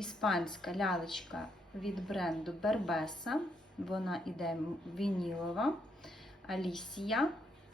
іспанська лялечка від бренду Бербеса. Вона іде вінілова. Алісія,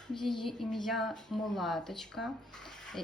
її ім'я мулаточка.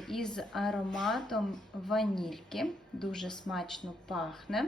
Із ароматом ванільки. Дуже смачно пахне.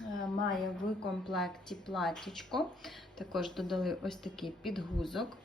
Е, Має в комплекті платічко. Також додали ось такий підгузок.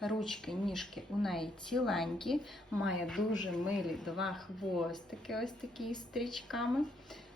Ручки, ніжки у неї ціленькі, має дуже милі два хвостики, ось такі стрічками.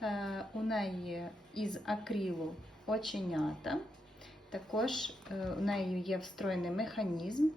Е, У неї із акрилу оченята. Також е, у неї є встроєний механізм.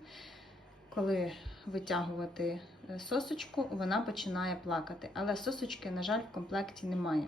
Коли витягувати е, сосочку, вона починає плакати. Але сосочки, на жаль, в комплекті немає.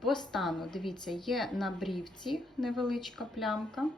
По стану, дивіться, є на брівці невеличка плямка.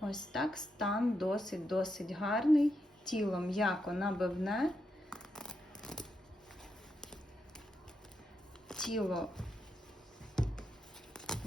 Ось так стан досить-досить гарний. Тіло м'яко набивне. Тіло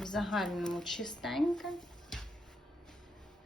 в загальному чистеньке.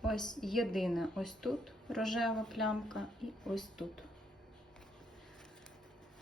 Ось єдине ось тут рожева плямка і ось тут.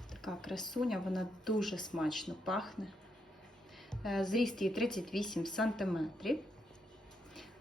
Така красуня, вона дуже смачно пахне. Е, Зріст її 38 см.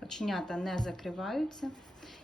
Оченята не закриваються.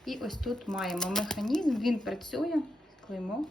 І ось тут маємо механізм, він працює, клеймо.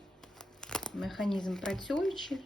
Механізм працюючий.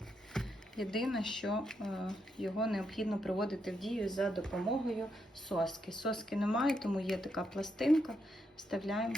Єдине, що е, його необхідно приводити в дію за допомогою соски. Соски немає, тому є така пластинка. Вставляємо